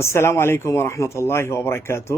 আসসালামু আলাইকুম রহমতুল্লাহ ওবরাকাত।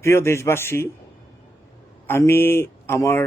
প্রিয় দেশবাসী, আমি আমার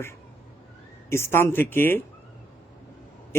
স্থান থেকে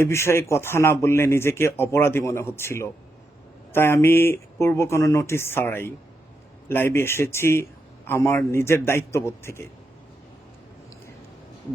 এ বিষয়ে কথা না বললে নিজেকে অপরাধী মনে হচ্ছিল। তাই আমি পূর্ব কোনো নোটিশ ছাড়াই লাইভে এসেছি আমার নিজের দায়িত্ববোধ থেকে।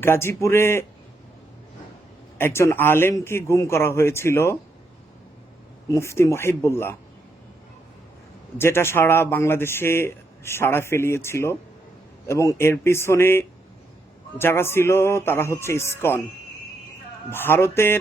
গাজীপুরে একজন আলেমকে গুম করা হয়েছিল মুফতি মহিবুল্লাহ। যেটা সারা বাংলাদেশে সাড়া ফেলিয়েছিল এবং এর পিছনে যারা ছিল তারা হচ্ছে ইসকন। ভারতের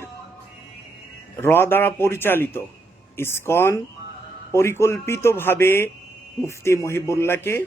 র দ্বারা পরিচালিত ইসকন পরিকল্পিতভাবে মুফতি মহিবুল্লাহকে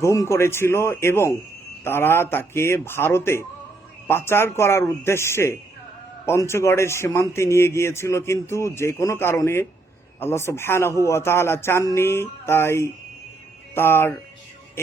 গুম করেছিল এবং তারা তাকে ভারতে পাচার করার উদ্দেশ্যে পঞ্চগড়ের সীমান্তে নিয়ে গিয়েছিল, কিন্তু যে কোনো কারণে আল্লাহ সুবহানাহু তাআলা চাননি, তাই তার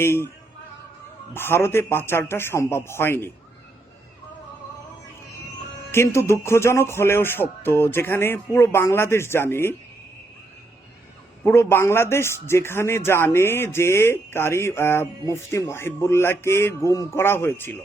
এই ভারতে পাচারটা সম্ভব হয়নি। কিন্তু দুঃখজনক হলেও সত্য, যেখানে পুরো বাংলাদেশ জানে, পুরো বাংলাদেশ যেখানে জানে যে কারি মুফতি মহিবুল্লাহকে গুম করা হয়েছিল।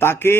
তাকে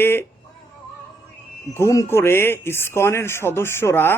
গুম করে ইসকনের সদস্যরা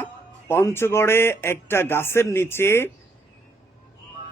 পঞ্চগড়ে একটা গাছের নিচে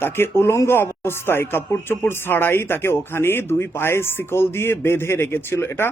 তাকে উলঙ্গ অবস্থায় কাপড় চোপড় ছাড়াই তাকে ওখানে দুই পায়ে শিকল দিয়ে বেঁধে রেখেছিল। এটা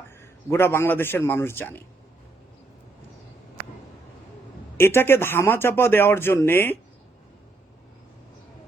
গোটা বাংলাদেশের মানুষ জানে। এটাকে ধামাচাপা দেওয়ার জন্যে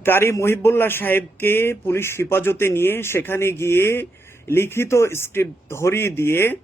কারি মহিবুল্লাহ সাহেবকে পুলিশ হেফাজতে নিয়ে সেখানে গিয়ে লিখিত স্ক্রিপ্ট ধরিয়ে দিয়ে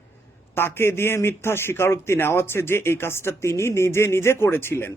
তাকে দিয়ে মিথ্যা স্বীকারোক্তি নেওয়া হচ্ছে যে এই কাজটা তিনি নিজে নিজে করেছিলেন।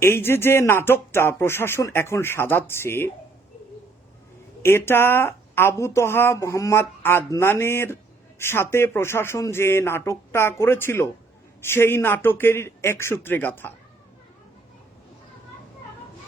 এই যে যে নাটকটা প্রশাসন এখন সাজাচ্ছে, এটা আবু তহা, মোহাম্মদ আদনানের সাথে প্রশাসন যে নাটকটা করেছিল, সেই নাটকের এক সূত্রে গাথা।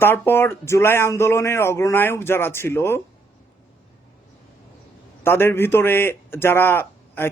তারপর জুলাই আন্দোলনের অগ্রনায়ক যারা ছিল তাদের ভিতরে যারা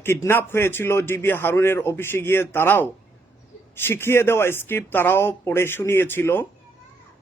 কিডন্যাপ হয়েছিল ডিবি হারুনের অফিসে গিয়ে তারাও শিখিয়ে দেওয়া স্ক্রিপ্ট তারাও পড়ে শুনিয়েছিল।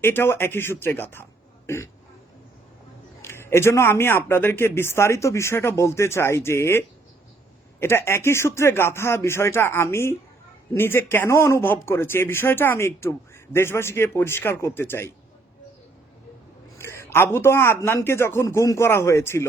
এটাও একই সূত্রে গাথা। এজন্য আমি আপনাদেরকে বিস্তারিত বিষয়টা বলতে চাই যে, এটা একই সূত্রে গাথা বিষয়টা আমি নিজে কেন অনুভব করেছি এই বিষয়টা আমি একটু দেশবাসীকে পরিষ্কার করতে চাই। আবু তোহা আদনানকে যখন গুম করা হয়েছিল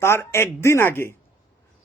তার একদিন আগে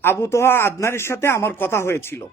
আবু তোহা আদনানের সাথে আমার কথা হয়েছিল।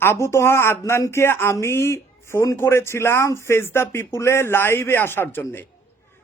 আবু তোহা আদনানকে আমি ফোন করেছিলাম ফেস দ্য পিপুলে লাইভে আসার জন্যে।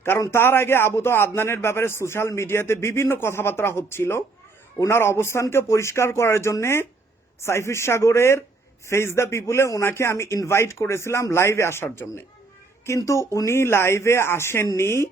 কারণ তার আগে আবু তোহা আদনানের ব্যাপারে সোশ্যাল মিডিয়াতে বিভিন্ন কথাবার্তা হচ্ছিল। ওনার অবস্থানকে পরিষ্কার করার জন্যে সাইফুর সাগরের ফেস দ্য পিপুলে ওনাকে আমি ইনভাইট করেছিলাম লাইভে আসার জন্যে। কিন্তু উনি লাইভে আসেননি।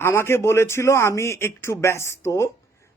আমাকে বলেছিল আমি একটু ব্যস্ত,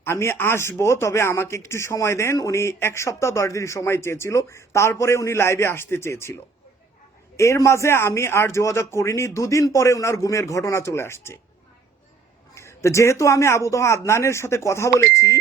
আমি আসব, তবে আমাকে একটু সময় দেন। উনি এক সপ্তাহ দশ দিন সময় চেয়েছিল, তারপরে উনি লাইভে আসতে চেয়েছিল। এর মাঝে আমি আর যোগাযোগ করিনি, দুদিন পরে ওনার গুমের ঘটনা চলে আসছে। তো যেহেতু আমি আবু তোহা আদনানের সাথে কথা বলেছি,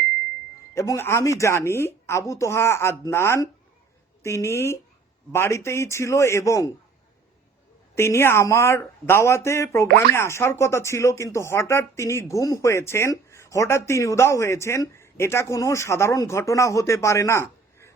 এবং আমি জানি আবু তোহা আদনান তিনি বাড়িতেই ছিল এবং তিনি আমার দাওয়াতে প্রোগ্রামে আসার কথা ছিল, কিন্তু হঠাৎ তিনি গুম হয়েছেন, হঠাৎ তিনি উদাও হয়েছেন, এটা কোনো সাধারণ ঘটনা হতে পারে না।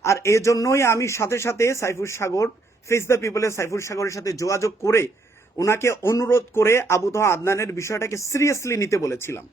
আর এজন্যই আমি সাথে সাথে সাইফুল সাগর ফেস দ্য পিপলের সাইফুল সাগরের সাথে যোগাযোগ করে ওনাকে অনুরোধ করে আবু তোহা আদনানের বিষয়টাকে সিরিয়াসলি নিতে বলেছিলাম।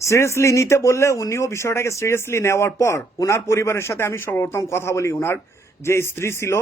সিরিয়াসলি নিতে বললে উনিও বিষয়টাকে সিরিয়াসলি নেওয়ার পর ওনার পরিবারের সাথে আমি সর্বপ্রথম কথা বলি ওনার যে স্ত্রী ছিল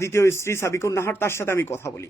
দ্বিতীয় স্ত্রী সাবিকুন নাহার, তার সাথে আমি কথা বলি।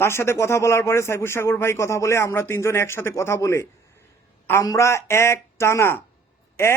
তার সাথে কথা বলার পরে সাইফুর সাগর ভাই কথা বলে, আমরা তিনজন একসাথে কথা বলে, আমরা এক টানা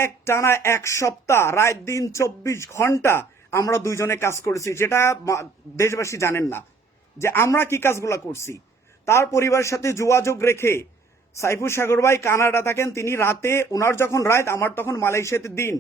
এক টানা এক সপ্তাহ, রাত দিন চব্বিশ ঘণ্টা আমরা দুইজনে কাজ করেছি, যেটা দেশবাসী জানেন না, যে আমরা কি কাজগুলো করছি। তার পরিবারের সাথে যোগাযোগ রেখে সাইফুর সাগর ভাই কানাডা থাকেন, তিনি রাতে ওনার যখন রাত, আমার তখন মালয়েশিয়াতে দিন।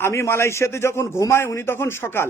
আমি মালয়েশিয়াতে যখন ঘুমাই, উনি তখন সকাল।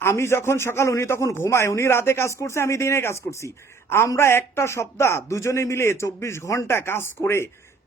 আমি যখন সকাল, উনি তখন ঘুমায়। উনি রাতে কাজ করছে, আমি দিনে কাজ করছি। আমরা একটা সপ্তাহ দুজনে মিলে চব্বিশ ঘণ্টা কাজ করে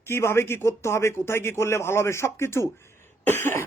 কীভাবে কি করতে হবে, কোথায় কি করলে ভালো হবে, সবকিছু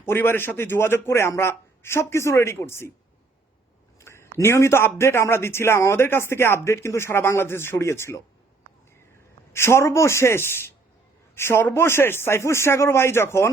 পরিবারের সাথে যোগাযোগ করে আমরা সবকিছু রেডি করছি। নিয়মিত আপডেট আমরা দিচ্ছিলাম। আমাদের কাছ থেকে আপডেট কিন্তু সারা বাংলাদেশে ছড়িয়েছিল সর্বশেষ সর্বশেষ সাইফুস সাগর ভাই যখন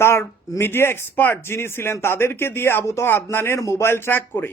তার মিডিয়া এক্সপার্ট যিনি ছিলেন, তাদেরকে দিয়ে আবু তোহা আদনানের মোবাইল ট্র্যাক করে।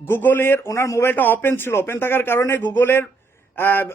গুগলের, ওনার মোবাইলটা ওপেন ছিল। ওপেন থাকার কারণে গুগলের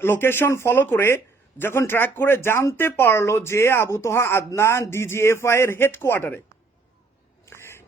লোকেশন ফলো করে যখন ট্র্যাক করে জানতে পারল যে আবু তোহা আদনান ডিজিএফআই এর হেডকোয়ার্টারে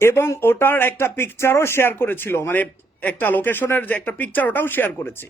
এবং ওটার একটা পিকচারও শেয়ার করেছিল। মানে একটা লোকেশনের যে একটা পিকচার ওটাও শেয়ার করেছে।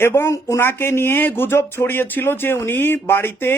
এবং উনাকে নিয়ে গুজব ছড়িয়েছিল যে উনি বাড়িতে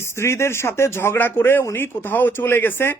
স্ত্রীদের সাথে ঝগড়া করে উনি কোথাও চলে গেছে।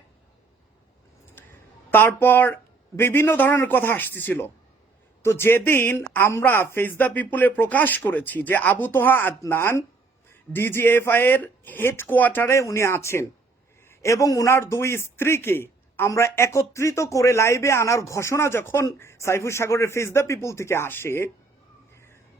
তারপর বিভিন্ন ধরনের কথা আসতেছিল। তো যেদিন আমরা ফেস দ্য পিপুলে প্রকাশ করেছি যে আবু তোহা আদনান ডিজিএফআই এর হেডকোয়ার্টারে উনি আছেন এবং উনার দুই স্ত্রীকে আমরা একত্রিত করে লাইভে আনার ঘোষণা যখন সাইফুল সাগরের ফেস দ্য পিপুল থেকে আসে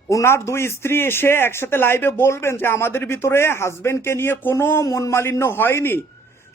ওনার দুই স্ত্রী এসে একসাথে লাইভে বলবেন যে আমাদের ভিতরে হাজবেন্ডকে নিয়ে কোনো মন মালিন্য হয়নি।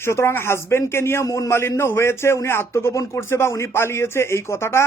সুতরাং হাজবেন্ডকে নিয়ে মন মালিন্য হয়েছে, উনি আত্মগোপন করছে বা উনি পালিয়েছে, এই কথাটা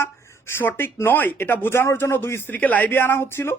সঠিক নয়। এটা বোঝানোর জন্য দুই স্ত্রীকে লাইভে আনা হচ্ছিল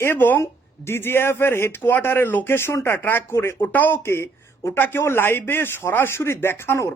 এবং ডিজিএফ এর হেডকোয়ার্টারের লোকেশনটা ট্র্যাক করে ওটাওকে ওটাকেও লাইভে সরাসরি দেখানোর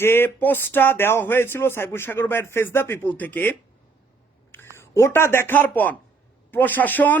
যে পোস্টটা দেওয়া হয়েছিল সাইবুর সাগর ভাইয়ের ফেস দ্য পিপুল থেকে, ওটা দেখার পর প্রশাসন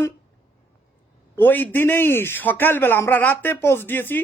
ওই দিনেই সকালবেলা, আমরা রাতে পোস্ট দিয়েছি,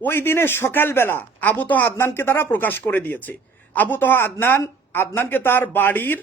ওই দিনে সকালবেলা আবু তোহা আদনানকে তারা প্রকাশ করে দিয়েছে। আবু তোহা আদনান, আদনানকে তার বাড়ির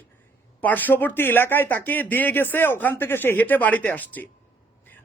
পার্শ্ববর্তী এলাকায় তাকে দিয়ে গেছে, ওখান থেকে সে হেঁটে বাড়িতে আসছে।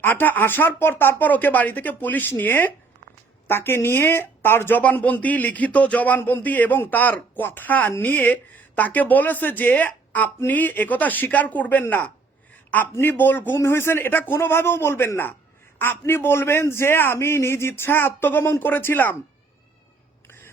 আটা আসার পর তারপর ওকে বাড়ি থেকে পুলিশ নিয়ে, তাকে নিয়ে তার জবানবন্দি, লিখিত জবানবন্দি এবং তার কথা নিয়ে তাকে বলেছে যে, আপনি একথা স্বীকার করবেন না। আপনি বল গুম হয়েছেন, এটা কোনোভাবেও বলবেন না। আপনি বলবেন যে আমি নিজ ইচ্ছায় আত্মগমন করেছিলাম।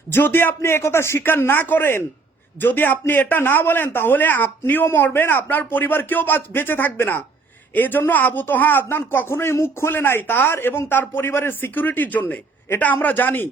যদি আপনি একথা স্বীকার না করেন, যদি আপনি এটা না বলেন, তাহলে আপনিও মরবেন, আপনার পরিবার কেউ বাঁচ- থাকবে না। এই জন্য আবু তোহা আদনান কখনোই মুখ খুলে নাই তার এবং তার পরিবারের সিকিউরিটির জন্য। এটা আমরা জানি।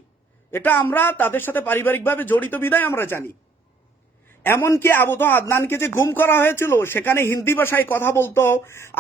এটা আমরা তাদের সাথে পারিবারিকভাবে জড়িত বিদায় আমরা জানি। এমনকি আবু তোহা আদনানকে যে গুম করা হয়েছিল, সেখানে হিন্দি ভাষায় কথা বলতো।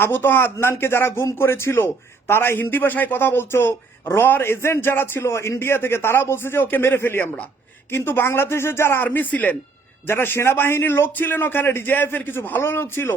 আবু তোহা আদনানকে যারা গুম করেছিল, তারা হিন্দি ভাষায় কথা বলতো। রর এজেন্ট যারা ছিল ইন্ডিয়া থেকে, তারা বলছে যে ওকে মেরে ফেলি আমরা। কিন্তু বাংলাদেশের যারা আর্মি ছিলেন, যারা সেনাবাহিনীর লোক ছিলেন ওখানে ডিজিএফ এর কিছু ভালো লোক ছিল,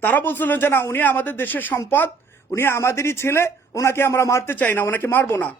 তারা বলছিল যে না, উনি আমাদের দেশের সম্পদ, উনি আমাদেরই ছেলে, ওনাকে আমরা মারতে চাই না, ওনাকে মারবো না।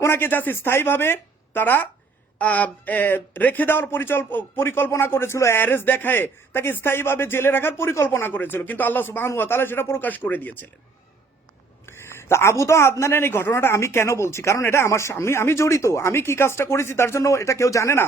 ওনাকে জাস্ট স্থায়ীভাবে তারা রেখে দেওয়ার পরিকল্পনা করেছিল, অ্যারেস্ট দেখায়, তাকে স্থায়ীভাবে জেলে রাখার পরিকল্পনা করেছিল, কিন্তু আল্লাহ সুবাহ তালা সেটা প্রকাশ করে দিয়েছিলেন। তা আবু তো আদনানের এই ঘটনাটা আমি কেন বলছি? কারণ এটা আমার আমি আমি জড়িত, আমি কি কাজটা করেছি তার জন্য এটা কেউ জানে না।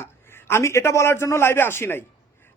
আমি এটা বলার জন্য লাইভে আসি নাই।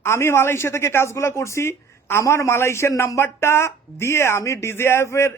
আমি মালয়েশিয়া থেকে কাজগুলো করছি, আমার মালয়েশিয়ার নাম্বারটা দিয়ে আমি ডিজিএফ এর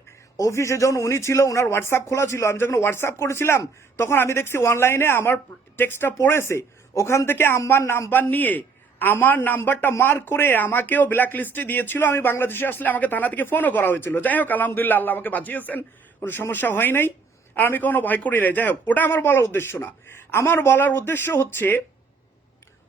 অফিসে যখন উনি ছিল ওনার হোয়াটসঅ্যাপ খোলা ছিল, আমি যখন হোয়াটসঅ্যাপ করেছিলাম, তখন আমি দেখছি অনলাইনে আমার টেক্সটটা পড়েছে। ওখান থেকে আমার নাম্বার নিয়ে, আমার নাম্বারটা মার্ক করে আমাকেও ব্ল্যাক লিস্টে দিয়েছিল। আমি বাংলাদেশে আসলে আমাকে থানা থেকে ফোনও করা হয়েছিল। যাই হোক, আলহামদুলিল্লাহ আল্লাহ আমাকে বাঁচিয়েছেন, কোনো সমস্যা হয় নাই। আর আমি কোনো ভয় করি নাই। যাই হোক, ওটা আমার বলার উদ্দেশ্য না। আমার বলার উদ্দেশ্য হচ্ছে,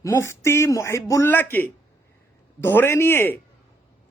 মুফতি মহিবুল্লাহকে ধরে নিয়ে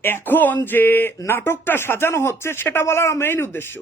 এখন যে নাটকটা সাজানো হচ্ছে, সেটা বলার মেইন উদ্দেশ্য।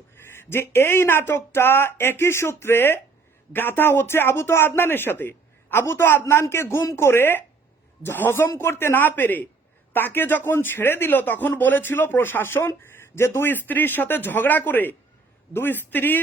যে এই নাটকটা একই সূত্রে গাথা হচ্ছে আবু তো আদনানের সাথে। আবু তো আদনানকে গুম করে হজম করতে না পেরে তাকে যখন ছেড়ে দিল, তখন বলেছিল প্রশাসন যে দুই স্ত্রীর সাথে ঝগড়া করে, দুই স্ত্রী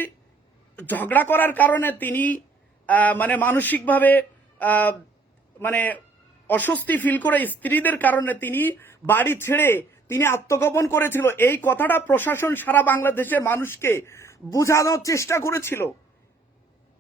ঝগড়া করার কারণে তিনি মানে মানসিকভাবে মানে অস্বস্তি ফিল করে স্ত্রীদের কারণে তিনি বাড়ি ছেড়ে তিনি আত্মগোপন করেছিল। এই কথাটা প্রশাসন সারা বাংলাদেশের মানুষকে বোঝানোর চেষ্টা করেছিল।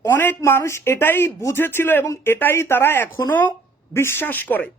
অনেক মানুষ এটাই বুঝেছিল এবং এটাই তারা এখনও বিশ্বাস করে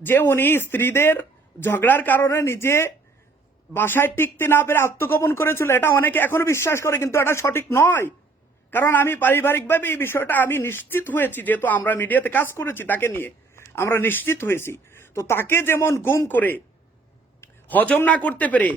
যে উনি স্ত্রীদের ঝগড়ার কারণে নিজে বাসায় টিকতে না পেরে আত্মগোপন করেছিল। এটা অনেকে এখনও বিশ্বাস করে, কিন্তু এটা সঠিক নয়। কারণ আমি পারিবারিকভাবে এই বিষয়টা আমি নিশ্চিত হয়েছি, যেহেতু আমরা মিডিয়াতে কাজ করেছি তাকে নিয়ে। আমরা নিশ্চিত হয়েছি। তো তাকে যেমন গুম করে হজম না করতে পেরে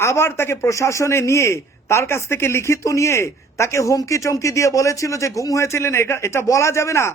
আবার তাকে প্রশাসনে নিয়ে, তার কাছ থেকে লিখিত নিয়ে তাকে হুমকি চমকি দিয়ে বলেছিল যে গুম হয়েছিলেন, এটা বলা যাবে না।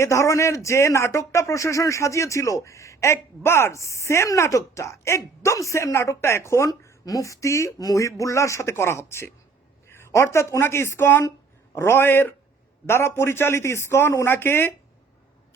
এ ধরনের যে নাটকটা প্রশাসন সাজিয়েছিল, একবার সেম নাটকটা, একদম সেম নাটকটা এখন মুফতি মুহিবুল্লাহর সাথে করা হচ্ছে। অর্থাৎ ওনাকে ইস্কন রয়ের দ্বারা পরিচালিত ইস্কন ওনাকে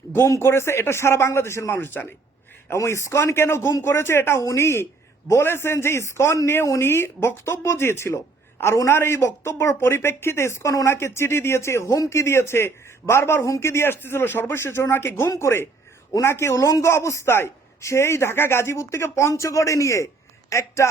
গুম করেছে, এটা সারা বাংলাদেশের মানুষ জানে। এবং ইস্কন কেন গুম করেছে এটা উনি বলেছেন যে ইস্কন নিয়ে উনি বক্তব্য দিয়েছিল। আর ওনার এই বক্তব্যের পরিপ্রেক্ষিতে ইস্কন ওনাকে চিঠি দিয়েছে, হুমকি দিয়েছে, বারবার হুমকি দিয়ে আসতেছিল, সর্বশেষ ওনাকে গুম করে ওনাকে উলঙ্গ অবস্থায় সেই ঢাকা গাজীপুর থেকে পঞ্চগড়ে নিয়ে একটা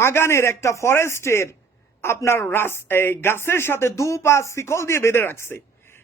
বাগানের একটা ফরেস্টের আপনার গাছের সাথে দু পা শিকল দিয়ে বেঁধে রাখছে।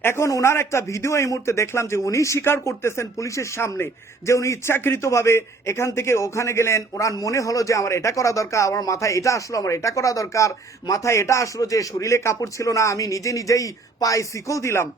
এখন ওনার একটা ভিডিও এই মুহূর্তে দেখলাম যে উনি স্বীকার করতেছেন পুলিশের সামনে, যে উনি ইচ্ছাকৃতভাবে এখান থেকে ওখানে গেলেন। ওনার মনে হলো যে আমার এটা করা দরকার, আমার মাথায় এটা আসলো, আমার এটা করা দরকার, মাথায় এটা আসলো যে শরীরে কাপড় ছিল না, আমি নিজে নিজেই পায়ে শিকল দিলাম।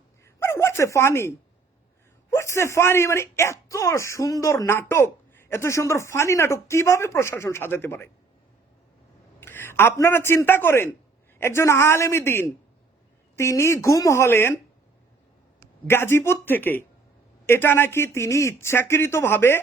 মানে what's a funny what's a funny মানে এত সুন্দর নাটক, এত সুন্দর ফানি নাটক কীভাবে প্রশাসন সাজাতে পারে? আপনারা চিন্তা করেন, একজন আলেমী দিন, তিনি গুম হলেন গাজীপুর থেকে। এটা নাকি তিনি ইচ্ছাকৃতভাবে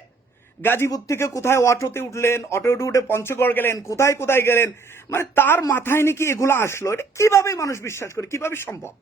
গাজীপুর থেকে কোথায় অটোতে উঠলেন অটোতে উঠে পঞ্চগড় গেলেন, কোথায় কোথায় গেলেন? মানে তার মাথায় নাকি এগুলো আসলো? এটা কীভাবে মানুষ বিশ্বাস করে? কীভাবে সম্ভব?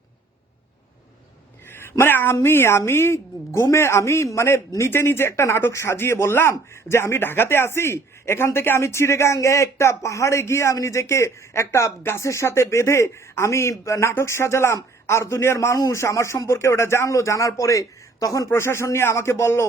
মানে আমি আমি ঘুমে, আমি মানে নিজে নিজে একটা নাটক সাজিয়ে বললাম যে আমি ঢাকাতে আসি এখান থেকে আমি চিড়েগাং একটা পাহাড়ে গিয়ে আমি নিজেকে একটা গাছের সাথে বেঁধে আমি নাটক সাজালাম। আর দুনিয়ার মানুষ আমার সম্পর্কে ওটা জানলো, জানার পরে তখন প্রশাসন নিয়ে আমাকে বলল,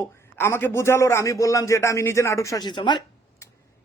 আমাকে বুঝালো আমি বললাম যে এটা আমি নিজে নাটক সাজিয়েছি মানে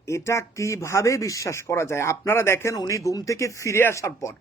এটা কীভাবে বিশ্বাস করা যায়? আপনারা দেখেন উনি ঘুম থেকে ফিরে আসার পর,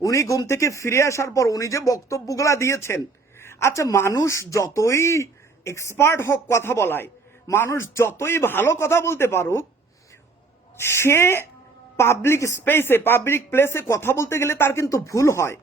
উনি ঘুম থেকে ফিরে আসার পর উনি যে বক্তব্যগুলা দিয়েছেন আচ্ছা মানুষ যতই এক্সপার্ট হোক কথা বলায়, মানুষ যতই ভালো কথা বলতে পারুক, সে পাবলিক স্পেসে পাবলিক প্লেসে কথা বলতে গেলে তার কিন্তু ভুল হয়।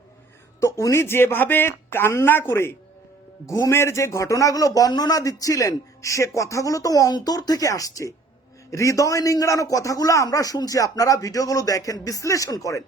তো উনি যেভাবে কান্না করে ঘুমের যে ঘটনাগুলো বর্ণনা দিচ্ছিলেন, সে কথাগুলো তো অন্তর থেকে আসছে। হৃদয় নিংড়ানো কথাগুলো আমরা শুনছি, আপনারা ভিডিওগুলো দেখেন, বিশ্লেষণ করেন।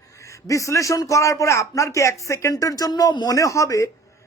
বিশ্লেষণ করার পরে আপনার কি এক সেকেন্ডের জন্য মনে হবে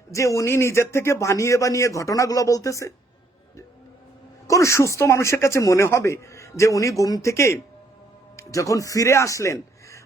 যে উনি নিজের থেকে বানিয়ে বানিয়ে ঘটনাগুলো বলতেছে? কোন সুস্থ মানুষের কাছে মনে হবে যে উনি ঘুম থেকে যখন ফিরে আসলেন,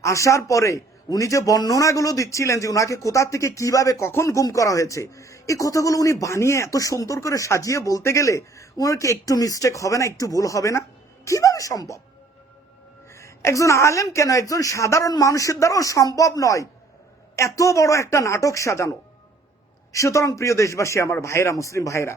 আসার পরে উনি যে বর্ণনাগুলো দিচ্ছিলেন যে ওনাকে কোথা থেকে কীভাবে কখন গুম করা হয়েছে, এই কথাগুলো উনি বানিয়ে এত সুন্দর করে সাজিয়ে বলতে গেলে ওনার কি একটু মিস্টেক হবে না, একটু ভুল হবে না? কীভাবে সম্ভব? একজন আলেম কেন? একজন সাধারণ মানুষের দ্বারাও সম্ভব নয় এত বড় একটা নাটক সাজানো। সুতরাং প্রিয় দেশবাসী, আমার ভাইরা মুসলিম ভাইরা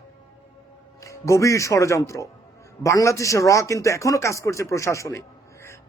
গভীর ষড়যন্ত্র। বাংলাদেশের র কিন্তু এখনও কাজ করছে প্রশাসনে।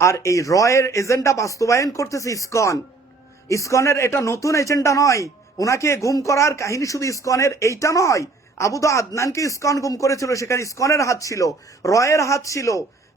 আর এই রয়ের এজেন্ডা বাস্তবায়ন করতেছে ইসকন। ইসকনের এটা নতুন এজেন্ডা নয়। ওনাকে গুম করার কাহিনী শুধু ইসকনের এইটা নয়। আবু তো আদনানকে ইসকন গুম করেছিল, সেখানে ইসকনের হাত ছিল, রয়ের হাত ছিল,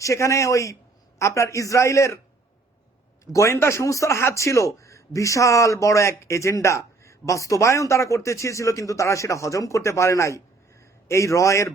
সেখানে ওই আপনার ইসরায়েলের গোয়েন্দা সংস্থার হাত ছিল। বিশাল বড় এক এজেন্ডা। বাস্তবায়ন তারা করতে চেয়েছিল, কিন্তু তারা সেটা হজম করতে পারে নাই। এই রয়ের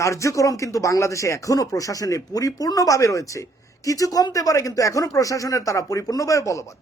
কার্যক্রম কিন্তু বাংলাদেশে এখনও প্রশাসনে পরিপূর্ণভাবে রয়েছে। কিছু কমতে পারে, কিন্তু এখনও প্রশাসনের তারা পরিপূর্ণভাবে বলবৎ।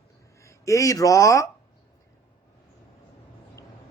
এই র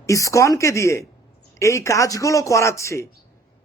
ইসকনকে দিয়ে এই কাজগুলো করাচ্ছে,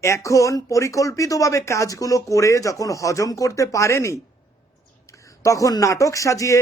এখন পরিকল্পিতভাবে কাজগুলো করে যখন হজম করতে পারেনি, তখন নাটক সাজিয়ে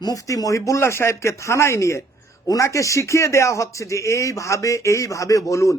মুফতি মহিবুল্লাহ সাহেবকে থানায় নিয়ে ওনাকে শিখিয়ে দেওয়া হচ্ছে যে এইভাবে এইভাবে বলুন,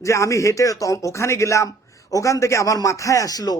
যে আমি হেঁটে ওখানে গেলাম, ওখান থেকে আমার মাথায় আসলো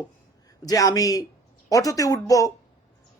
যে আমি অটোতে উঠব।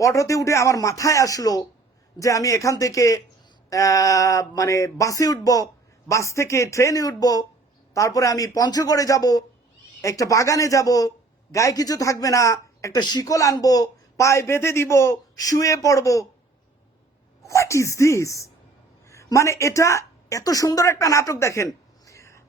অটোতে উঠে আমার মাথায় আসলো যে আমি এখান থেকে মানে বাসে উঠব, বাস থেকে ট্রেনে উঠব। তারপরে আমি পঞ্চগড়ে যাব, একটা বাগানে যাব, গায়ে কিছু থাকবে না, একটা শিকল আনব, পায়ে বেঁধে দিব, শুয়ে পড়ব। হোয়াট ইজ দিস মানে এটা এত সুন্দর একটা নাটক দেখেন।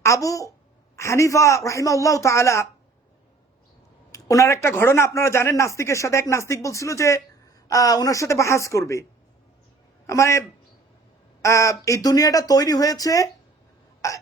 আবু হানিফা রাহিমাল্লাহ তাআলা ওনার একটা ঘটনা আপনারা জানেন, নাস্তিকের সাথে এক নাস্তিক বলছিল যে ওনার সাথে বাহাস করবে। মানে এই দুনিয়াটা তৈরি হয়েছে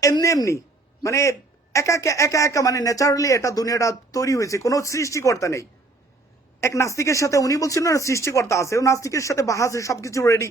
এমনি এমনি। মানে একা একা একা মানে ন্যাচারালি এটা দুনিয়াটা তৈরি হয়েছে, কোনো সৃষ্টিকর্তা নেই। এক নাস্তিকের সাথে উনি বলছেন, না সৃষ্টিকর্তা আছে। ও নাস্তিকের সাথে বাহাসে সব কিছু রেডি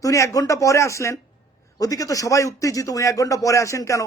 তো উনি এক ঘণ্টা পরে আসলেন। ওদিকে তো সবাই উত্তেজিত, উনি এক ঘণ্টা পরে আসেন কেন?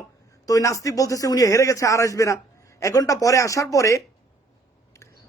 তো ওই নাস্তিক বলতেছে, উনি হেরে গেছে, আর আসবে না। এক ঘণ্টা পরে আসার পরে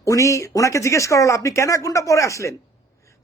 উনি ওনাকে জিজ্ঞেস করা হলো, আপনি কেন এক ঘণ্টা পরে আসলেন?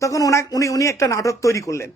তখন ওনা, উনি উনি একটা নাটক তৈরি করলেন।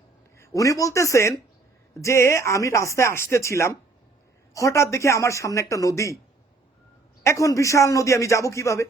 উনি বলতেছেন যে, আমি রাস্তায় আসতেছিলাম, হঠাৎ দেখে আমার সামনে একটা নদী। এখন বিশাল নদী, আমি যাব কীভাবে?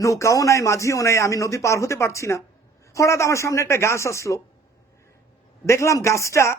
নৌকাও নাই, মাঝিও নাই, আমি নদী পার হতে পারছি না। হঠাৎ আমার সামনে একটা গাছ আসলো। দেখলাম গাছটা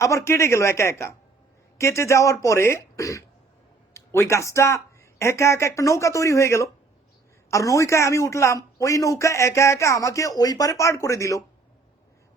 আবার কেটে গেল একা একা। কেটে যাওয়ার পরে ওই গাছটা একা একা একটা নৌকা তৈরি হয়ে গেল। আর নৌকায় আমি উঠলাম, ওই নৌকা একা একা আমাকে ওই পারে পার করে দিল।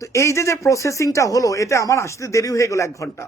তো এই যে যে প্রসেসিংটা হলো, এটা আমার আসতে দেরি হয়ে গেল এক ঘণ্টা।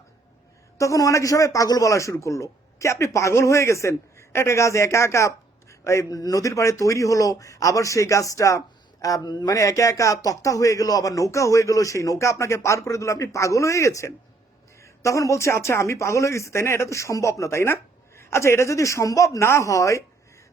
তখন ওনাকে সবাই পাগল বলা শুরু করল। কি আপনি পাগল হয়ে গেছেন? একটা গাছ একা একা নদীর পাড়ে তৈরি হলো, আবার সেই গাছটা মানে একা একা তক্তা হয়ে গেল, আবার নৌকা হয়ে গেল, সেই নৌকা আপনাকে পার করে দিল, আপনি পাগল হয়ে গেছেন? তখন বলছে আচ্ছা আমি পাগল হয়ে গেছি, তাই না? এটা তো সম্ভব না, তাই না? আচ্ছা এটা যদি সম্ভব না হয়,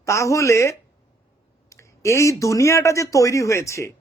তাহলে এই দুনিয়াটা যে তৈরি হয়েছে,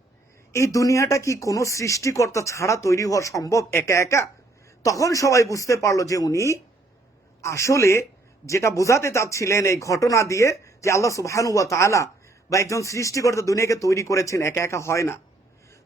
এই দুনিয়াটা কি কোনো সৃষ্টিকর্তা ছাড়া তৈরি হওয়া সম্ভব একা একা? তখন সবাই বুঝতে পারল যে উনি আসলে যেটা বোঝাতে চাচ্ছিলেন এই ঘটনা দিয়ে যে আল্লাহ সুবহানু ওয়া তাআলা বা একজন সৃষ্টিকর্তা দুনিয়াকে তৈরি করেছেন, একা একা হয় না।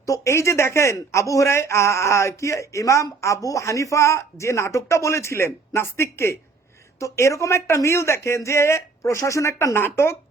তো এই যে দেখেন, আবু আ- কি, ইমাম আবু হানিফা যে নাটকটা বলেছিলেন নাস্তিককে, তো এরকম একটা মিল দেখেন যে প্রশাসন একটা নাটক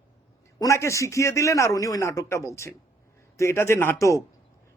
ওনাকে শিখিয়ে দিলেন আর উনি ওই নাটকটা বলছেন। তো এটা যে নাটক,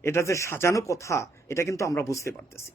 এটা যে সাজানো কথা, এটা কিন্তু আমরা বুঝতে পারতেছি।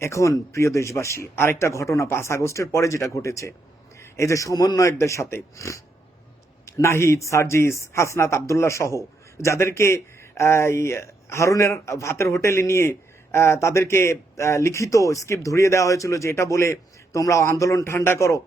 এখন, প্রিয় দেশবাসী, আরেকটা ঘটনা পাঁচ আগস্টের পরে যেটা ঘটেছে, এই যে সমন্বয়কদের সাথে, নাহিদ, সার্জিস, হাসনাত, আবদুল্লাহ সহ, যাদেরকে হারুনের ভাতের হোটেলে নিয়ে তাদেরকে লিখিত স্ক্রিপ্ট ধরিয়ে দেওয়া হয়েছিল যে এটা বলে তোমরা আন্দোলন ঠান্ডা করো।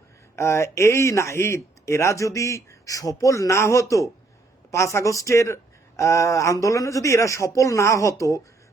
এই নাহিদ এরা যদি সফল না হতো, পাঁচ আগস্টের আন্দোলনে যদি এরা সফল না হতো,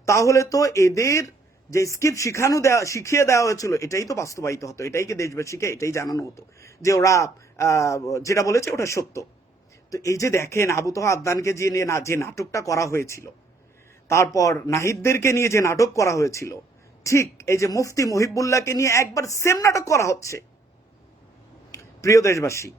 তাহলে তো এদের যে স্ক্রিপ্ট শিখানো দেওয়া শিখিয়ে দেওয়া হয়েছিল, এটাই তো বাস্তবায়িত হতো, এটাই কি দেশবাসীকে এটাই জানানো হতো, যে ওরা যেটা বলেছে ওটা সত্য। তো এই যে দেখেন আবু তোহা আদনানকে যে নিয়ে না, যে নাটকটা করা হয়েছিল, তারপর নাহিদদেরকে নিয়ে যে নাটক করা হয়েছিল, ঠিক এই যে মুফতি মহিবুল্লাহকে নিয়ে একবার সেম নাটক করা হচ্ছে। প্রিয় দেশবাসী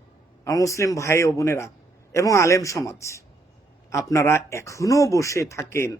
মুসলিম ভাই ও বোনেরা এবং আলেম সমাজ, আপনারা এখনও বসে থাকেন,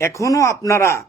এখনও আপনারা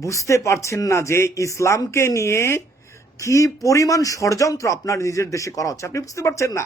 বুঝতে পারছেন না যে ইসলামকে নিয়ে কি পরিমাণ ষড়যন্ত্র আপনার নিজের দেশে করা হচ্ছে। আপনি বুঝতে পারছেন না?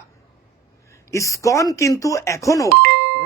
ইসকন কিন্তু এখনও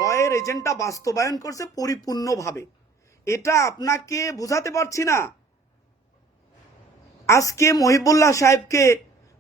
রয়ের এজেন্টটা বাস্তবায়ন করছে পরিপূর্ণভাবে। এটা আপনাকে বোঝাতে পারছি না। আজকে মহিবুল্লাহ সাহেবকে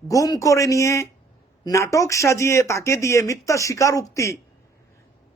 গুম করে নিয়ে নাটক সাজিয়ে তাকে দিয়ে মিথ্যা স্বীকারোক্তি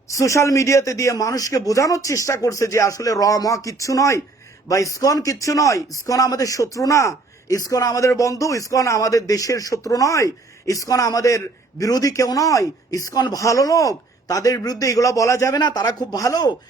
সোশ্যাল মিডিয়াতে দিয়ে মানুষকে বোঝানোর চেষ্টা করছে যে আসলে র, ম কিচ্ছু নয় বা ইস্কন কিচ্ছু নয়। ইস্কন আমাদের শত্রু না। ইস্কন আমাদের বন্ধু। ইস্কন আমাদের দেশের শত্রু নয়। ইস্কন আমাদের বিরোধী কেউ নয়। ইস্কন ভালো লোক। তাদের বিরুদ্ধে এগুলো বলা যাবে না। তারা খুব ভালো।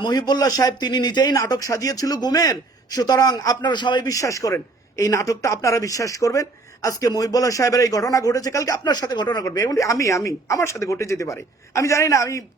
মহিবুল্লাহ সাহেব, তিনি নিজেই নাটক সাজিয়েছিল গুমের। সুতরাং আপনারা সবাই বিশ্বাস করেন। এই নাটকটা আপনারা বিশ্বাস করবেন। আজকে মহিবুল্লাহ সাহেবের এই ঘটনা ঘটেছে, কালকে আপনার সাথে ঘটনা ঘটবে। এমনকি আমি আমি, আমার সাথে ঘটে যেতে পারে। আমি জানি না, আমি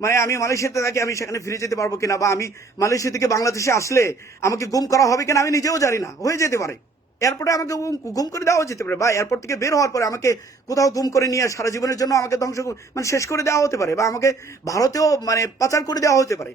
মানে আমি মালয়েশিয়াতে থাকি, আমি সেখানে ফিরে যেতে পারব কিনা, বা আমি মালয়েশিয়া থেকে বাংলাদেশে আসলে আমাকে গুম করা হবে কিনা, আমি নিজেও জানি না, হয়ে যেতে পারে। এয়ারপোর্টে আমাকে গুম- করে দেওয়া যেতে পারে, বা এয়ারপোর্ট থেকে বের হওয়ার পরে আমাকে কোথাও গুম করে নিয়ে সারা জীবনের জন্য আমাকে ধ্বংস মানে শেষ করে দেওয়া হতে পারে, বা আমাকে ভারতেও মানে পাচার করে দেওয়া হতে পারে।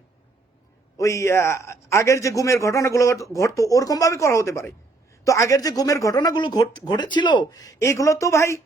ওই আগের যে গুমের ঘটনাগুলো ঘট- ঘটতো, ওরকমভাবে করা হতে পারে। তো আগের যে গুমের ঘটনাগুলো ঘট- ঘটেছিল, এগুলো তো ভাই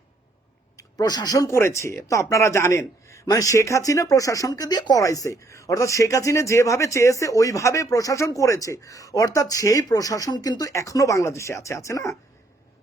প্রশাসন করেছে, তো আপনারা জানেন। মানে শেখ হাসিনা প্রশাসনকে দিয়ে করাইছে। অর্থাৎ শেখ হাসিনা যেভাবে চেয়েছে, ওইভাবে প্রশাসন করেছে। অর্থাৎ সেই প্রশাসন কিন্তু এখনও বাংলাদেশে আছে আছে না?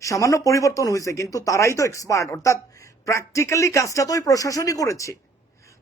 সামান্য পরিবর্তন হয়েছে, কিন্তু তারাই তো এক্সপার্ট অর্থাৎ প্র্যাকটিক্যালি কাজটা তো ওই প্রশাসনই করেছে।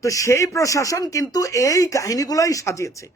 তো সেই প্রশাসন কিন্তু এই কাহিনীগুলোই সাজিয়েছে।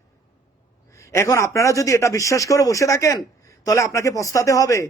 এখন আপনারা যদি এটা বিশ্বাস করে বসে থাকেন তাহলে আপনাকে পস্তাতে হবে।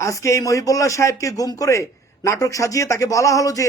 আজকে এই মহিবুল্লাহ সাহেবকে গুম করে নাটক সাজিয়ে তাকে বলা হলো যে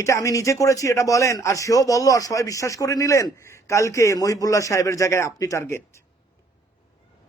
এটা আমি নিজে করেছি, এটা বলেন। আর সেও বলল, আর সবাই বিশ্বাস করে নিলেন, কালকে মহিবুল্লাহ সাহেবের জায়গায় আপনি টার্গেট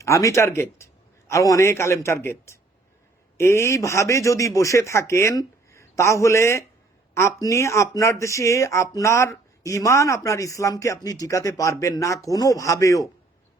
আমি টার্গেট আরও অনেক আলেম টার্গেট এইভাবে যদি বসে থাকেন, তাহলে আপনি আপনার দেশে, আপনার ইমান আপনার ইসলামকে আপনি টিকাতে পারবেন না কোনোভাবেও।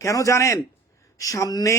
কেন জানেন? সামনে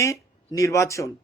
নির্বাচন।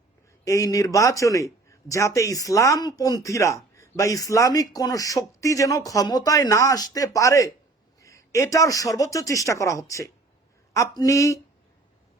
এই নির্বাচনে যাতে ইসলামপন্থীরা বা ইসলামিক কোনো শক্তি যেন ক্ষমতায় না আসতে পারে, এটার সর্বোচ্চ চেষ্টা করা হচ্ছে। আপনি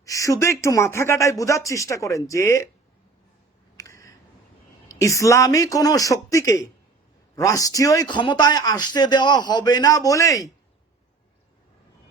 শুধু একটু মাথা কাটায় বোঝার চেষ্টা করেন যে ইসলামী কোনো শক্তিকে রাষ্ট্রীয় ক্ষমতায় আসতে দেওয়া হবে না বলেই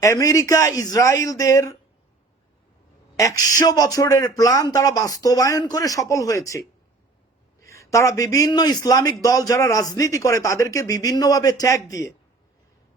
আমেরিকা ইসরায়েলদের একশো বছরের প্ল্যান তারা বাস্তবায়ন করে সফল হয়েছে। তারা বিভিন্ন ইসলামিক দল যারা রাজনীতি করে তাদেরকে বিভিন্নভাবে ট্যাগ দিয়ে,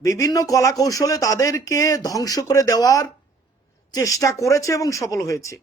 বিভিন্ন কলা কৌশলে তাদেরকে ধ্বংস করে দেওয়ার চেষ্টা করেছে এবং সফল হয়েছে।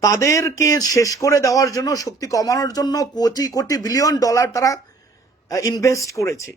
তাদেরকে শেষ করে দেওয়ার জন্য, শক্তি কমানোর জন্য কোটি কোটি বিলিয়ন ডলার তারা ইনভেস্ট করেছে।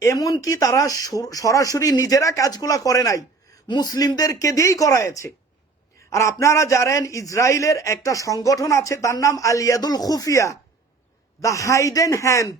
এমনকি তারা সর- সরাসরি নিজেরা কাজগুলা করে নাই, মুসলিমদেরকে দিয়েই করায়েছে। আর আপনারা জানেন ইসরায়েলের একটা সংগঠন আছে, তার নাম আলিয়াদুল খুফিয়া। দ্য হাইডেন হ্যান্ড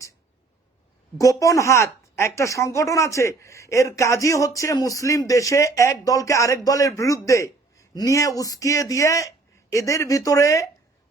গোপন হাত, একটা সংগঠন আছে। এর কাজই হচ্ছে মুসলিম দেশে এক দলকে আরেক দলের বিরুদ্ধে নিয়ে উস্কিয়ে দিয়ে এদের ভিতরে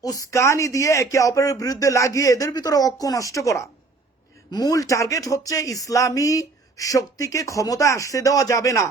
উস্কানি দিয়ে একে অপরের বিরুদ্ধে লাগিয়ে এদের ভিতরে ঐক্য নষ্ট করা। মূল টার্গেট হচ্ছে ইসলামী শক্তিকে ক্ষমতা আসতে দেওয়া যাবে না।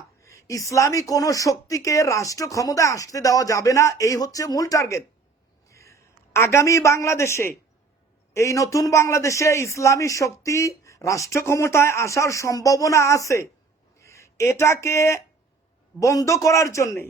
ইসলামী কোনো শক্তিকে রাষ্ট্র ক্ষমতায় আসতে দেওয়া যাবে না, এই হচ্ছে মূল টার্গেট আগামী বাংলাদেশে, এই নতুন বাংলাদেশে ইসলামী শক্তি রাষ্ট্র ক্ষমতায় আসার সম্ভাবনা আছে। এটাকে বন্ধ করার জন্যে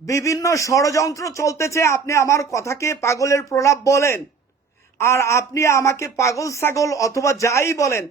বিভিন্ন ষড়যন্ত্র চলতেছে, আপনি আমার কথাকে পাগলের প্রলাপ বলেন। আর আপনি আমাকে পাগল, ছাগল অথবা যাই বলেন,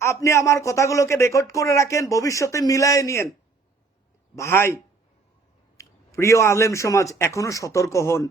আপনি আমার কথাগুলোকে রেকর্ড করে রাখেন, ভবিষ্যতে মিলায়ে নিয়েন। ভাই, প্রিয় আলেম সমাজ, এখনও সতর্ক হন।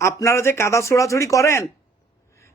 আপনারা যে কাদা ছোড়াছড়ি করেন,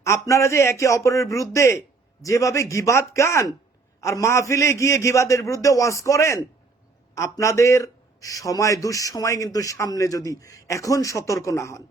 আপনারা যে একে অপরের বিরুদ্ধে যেভাবে গিবাদ গান আর মাহফিলে গিয়ে গিবাদের বিরুদ্ধে ওয়াজ করেন, আপনাদের সময়, দুঃসময় কিন্তু সামনে যদি এখন সতর্ক না হন,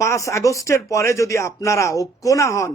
পাঁচ আগস্টের পরে যদি আপনারা ঐক্য না হন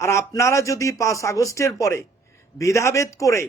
আর আপনারা যদি পাঁচ আগস্টের পরে ভেদাভেদ করে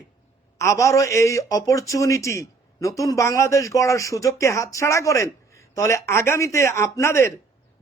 আবারও এই অপরচুনিটি নতুন বাংলাদেশ গড়ার সুযোগকে হাতছাড়া করেন, তাহলে আগামীতে আপনাদের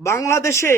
বাংলাদেশে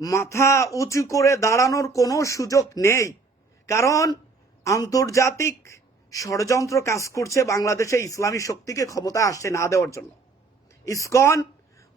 মাথা উঁচু করে দাঁড়ানোর কোনো সুযোগ নেই। কারণ আন্তর্জাতিক ষড়যন্ত্র কাজ করছে বাংলাদেশে ইসলামী শক্তিকে ক্ষমতা আসতে না দেওয়ার জন্য। ইসকন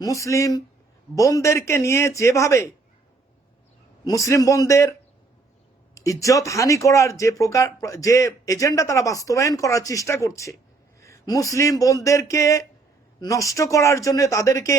মুসলিম বোনদেরকে নিয়ে যেভাবে মুসলিম বোনদের ইজ্জত হানি করার যে প্রকার যে এজেন্ডা তারা বাস্তবায়ন করার চেষ্টা করছে মুসলিম বোনদেরকে নষ্ট করার জন্য তাদেরকে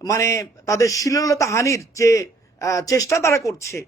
মানে তাদের শিললতা হানির যে চেষ্টা তারা করছে,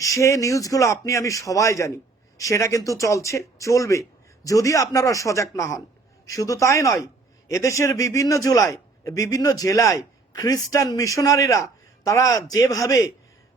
সে নিউজগুলো আপনি, আমি সবাই জানি। সেটা কিন্তু চলছে, চলবে। যদি আপনারা সজাগ না হন, শুধু তাই নয়, এদেশের বিভিন্ন জেলায় বিভিন্ন জেলায় খ্রিস্টান মিশনারিরা তারা যেভাবে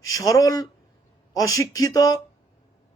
সরল, অশিক্ষিত,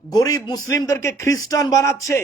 গরিব মুসলিমদেরকে খ্রিস্টান বানাচ্ছে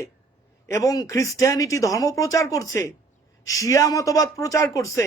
এবং খ্রিস্টানিটি ধর্ম প্রচার করছে, শিয়া মতবাদ প্রচার করছে,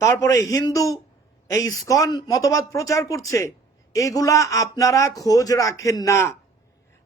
তারপরে হিন্দু, এই ইস্কন মতবাদ প্রচার করছে, এগুলা আপনারা খোঁজ রাখেন না।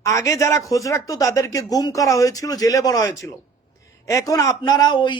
আগে যারা খোঁজ রাখতো তাদেরকে গুম করা হয়েছিল, জেলে পড়া হয়েছিল। এখন আপনারা ওই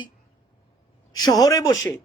শহরে বসে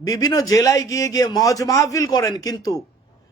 বিভিন্ন জেলায় গিয়ে গিয়ে মজ মাহফিল করেন, কিন্তু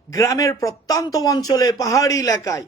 গ্রামের প্রত্যন্ত অঞ্চলে, পাহাড়ি এলাকায়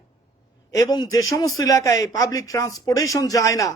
এবং যে সমস্ত এলাকায় পাবলিক ট্রান্সপোর্টেশন যায় না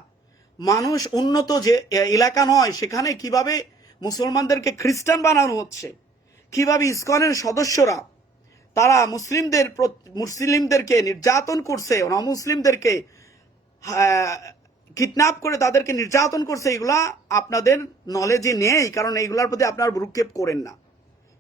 মানুষ উন্নত যে এলাকা নয়, সেখানে কীভাবে মুসলমানদেরকে খ্রিস্টান বানানো হচ্ছে, কীভাবে ইসকনের সদস্যরা, তারা মুসলিমদের মুসলিমদেরকে নির্যাতন করছে মুসলিমদেরকে কিডন্যাপ করে তাদেরকে নির্যাতন করছে, এগুলা আপনাদের নলেজে নেই, কারণ এইগুলার প্রতি আপনার ভ্রুক্ষেপ করেন না।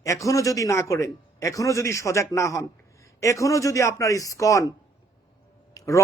এখনও যদি না করেন, এখনও যদি সজাগ না হন, এখনও যদি আপনার ইসকন, র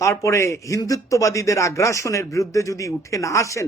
তারপরে হিন্দুত্ববাদীদের আগ্রাসনের বিরুদ্ধে যদি উঠে না আসেন,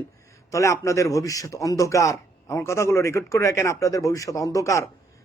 তাহলে আপনাদের ভবিষ্যৎ অন্ধকার। আমার কথাগুলো রেকর্ড করে রাখেন, আপনাদের ভবিষ্যৎ অন্ধকার।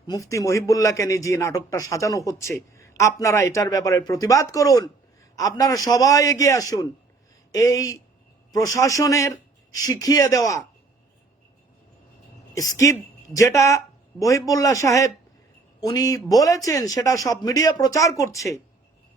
মুফতি মহিবুল্লাহকে নিয়ে যে নাটকটা সাজানো হচ্ছে, আপনারা এটার ব্যাপারে প্রতিবাদ করুন। আপনারা সবাই এগিয়ে আসুন। এই প্রশাসনের শিখিয়ে দেওয়া স্কিপ যেটা মহিবুল্লাহ সাহেব উনি বলেছেন, সেটা সব মিডিয়া প্রচার করছে,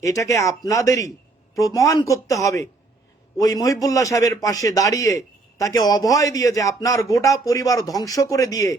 এটাকে আপনাদেরই প্রমাণ করতে হবে। ওই মহিবুল্লাহ সাহেবের পাশে দাঁড়িয়ে তাকে অভয় দিয়ে যে আপনার গোটা পরিবার ধ্বংস করে দিয়ে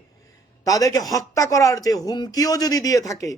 তাদেরকে হত্যা করার যে হুমকিও যদি দিয়ে থাকে,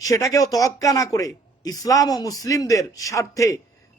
সেটাকেও তোয়াক্কা না করে ইসলাম ও মুসলিমদের স্বার্থে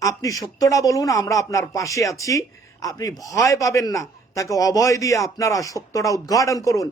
আপনি সত্যটা বলুন, আমরা আপনার পাশে আছি, আপনি ভয় পাবেন না। তাকে অভয় দিয়ে আপনারা সত্যটা উদ্ঘাটন করুন।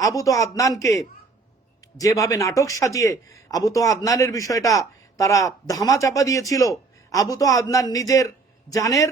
আবু তো আদনানকে যেভাবে নাটক সাজিয়ে, আবু তো আদনানের বিষয়টা তারা ধামা চাপা দিয়েছিল আবু তো আদনান নিজের জানের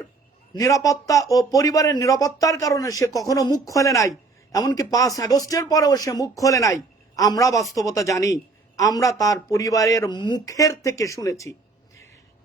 নিরাপত্তা ও পরিবারের নিরাপত্তার কারণে সে কখনো মুখ খোলে নাই। এমনকি পাঁচ আগস্টের পরেও সে মুখ খোলে নাই। আমরা বাস্তবতা জানি, আমরা তার পরিবারের মুখের থেকে শুনেছি।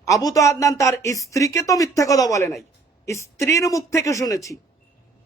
আবু তো আদনান তার স্ত্রীকে তো মিথ্যা কথা বলে নাই। স্ত্রীর মুখ থেকে শুনেছি।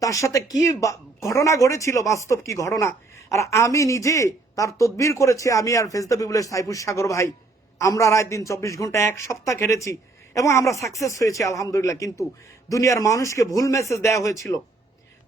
তার সাথে কি ঘটনা ঘটেছিল, বাস্তব কি ঘটনা? আর আমি নিজে তার তদবির করেছি, আমি আর ফেজদা বিবুলের সাইফুর সাগর ভাই। আমরা রায় দিন চব্বিশ ঘণ্টা এক সপ্তাহ খেটেছি। এবং আমরা সাকসেস হয়েছি, আলহামদুলিল্লাহ। কিন্তু দুনিয়ার মানুষকে ভুল মেসেজ দেওয়া হয়েছিল।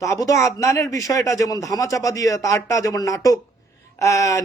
তো আবু তো আদনানের বিষয়টা যেমন ধামাচাপা দিয়ে, তারটা যেমন নাটক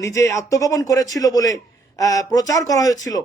নিজে আত্মগোপন করেছিল বলে প্রচার করা হয়েছিল,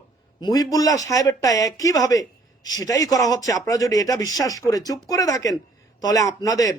মুহিবুল্লাহ সাহেবেরটা একইভাবে সেটাই করা হচ্ছে। আপনারা যদি এটা বিশ্বাস করে চুপ করে থাকেন, তাহলে আপনাদের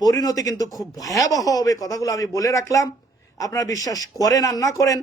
পরিণতি কিন্তু খুব ভয়াবহ হবে। কথাগুলো আমি বলে রাখলাম। আপনারা বিশ্বাস করেন আর না করেন,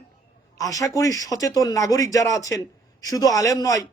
আশা করি সচেতন নাগরিক যারা আছেন, শুধু আলেম নয়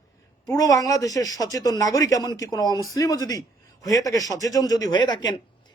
পুরো বাংলাদেশের সচেতন নাগরিক, এমনকি কোনো মুসলিমও যদি হয়ে থাকে, সচেতন যদি হয়ে থাকেন,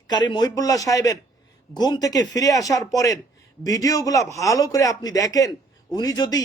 কারি মহিবুল্লাহ সাহেবের ঘুম থেকে ফিরে আসার পরের ভিডিওগুলা ভালো করে আপনি দেখেন, উনি যদি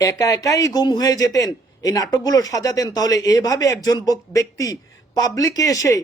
একা একাই গুম হয়ে যেতেন, এই নাটকগুলো সাজাতেন, তাহলে এভাবে একজন ব্যক্তি পাবলিকে এসে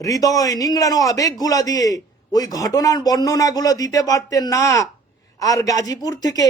হৃদয় নিংড়ানো আবেগগুলা দিয়ে ওই ঘটনার বর্ণনাগুলো দিতে পারতেন না। আর গাজীপুর থেকে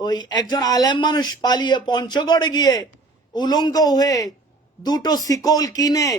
ওই একজন আলেম মানুষ পালিয়ে পঞ্চগড়ে গিয়ে উলঙ্গ হয়ে দুটো শিকল কিনে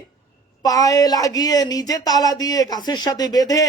পায়ে লাগিয়ে নিজে তালা দিয়ে গাছের সাথে বেঁধে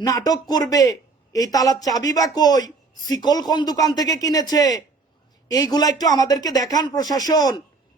নাটক করবে। এই তালার চাবি বা কই? শিকল কোন দোকান থেকে কিনেছে? এইগুলা একটু আমাদেরকে দেখান প্রশাসন।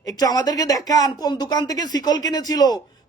একটু আমাদেরকে দেখান কোন দোকান থেকে শিকল কিনেছিল,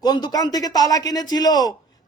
কোন দোকান থেকে তালা কিনেছিল,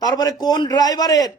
তারপরে কোন ড্রাইভারের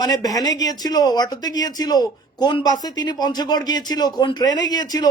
মানে ভ্যানে গিয়েছিল, অটোতে গিয়েছিল, কোন বাসে তিনি পঞ্চগড় গিয়েছিল, কোন ট্রেনে গিয়েছিল,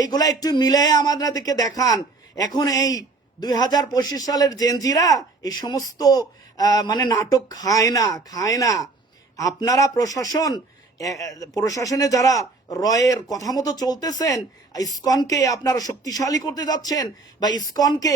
এইগুলা একটু মিলাই আমাদেরকে দেখান। এখন এই দুই হাজার পঁচিশ সালের জেনজিরা এই সমস্ত মানে নাটক খায় না খায় না। আপনারা প্রশাসন প্রশাসনে যারা রয়ের কথা মতো চলতেছেন, ইসকনকে আপনারা শক্তিশালী করতে যাচ্ছেন বা ইসকনকে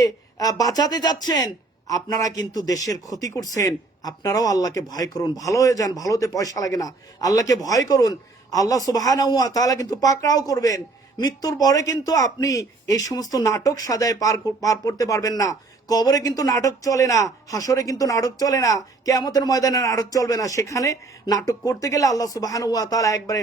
বাঁচাতে যাচ্ছেন, আপনারা কিন্তু দেশের ক্ষতি করছেন। আপনারাও আল্লাহকে ভয় করুন। ভালো হয়ে যান, ভালোতে পয়সা লাগে না। আল্লাহকে ভয় করুন। আল্লাহ সুবাহ তাহলে কিন্তু পাকড়াও করবেন। মৃত্যুর পরে কিন্তু আপনি এই সমস্ত নাটক সাজায় পার পার করতে পারবেন না। কবরে কিন্তু নাটক চলে না হাসরে কিন্তু নাটক চলে না, কেয়ামতের ময়দানে নাটক চলবে না। সেখানে নাটক করতে গেলে আল্লাহ সুবাহান ওয়া তাআলা একবারে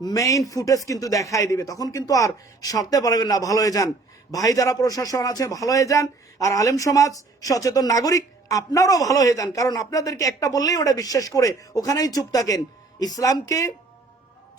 মেইন ফুটেজ কিন্তু দেখাই দিবে। তখন কিন্তু আর সারতে পারবেন না, ভালো হয়ে যান। ভাই যারা প্রশাসন আছে, ভালো হয়ে যান। আর আলেম সমাজ, সচেতন নাগরিক আপনারাও ভালো হয়ে যান। কারণ আপনাদেরকে একটা বললেই ওটা বিশ্বাস করে, ওখানেই চুপ থাকেন। ইসলামকে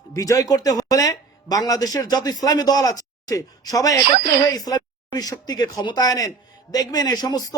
বিজয় করতে হলে বাংলাদেশের যত ইসলামী দল আছে, সবাই একত্র হয়ে ইসলামী শক্তিকে ক্ষমতায় আনেন। দেখবেন এই সমস্ত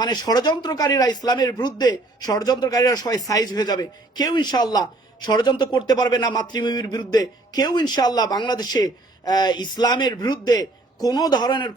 মানে ষড়যন্ত্রকারীরা ইসলামের বিরুদ্ধে, ষড়যন্ত্রকারীরা সবাই সাইজ হয়ে যাবে। কেউ ইনশাল্লাহ ষড়যন্ত্র করতে পারবে না মাতৃভূমির বিরুদ্ধে। কেউ ইনশাল্লাহ বাংলাদেশে ইসলামের বিরুদ্ধে কোনো ধরনের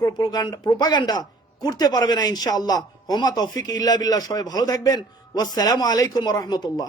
প্রোপাগান্ডা করতে পারবে না ইনশাআল্লাহ। হোমা তৌফিক ইল্লা সবাই ভালো থাকবেন। ওয়াসসালামু আলাইকুম রহমতুল্লাহ।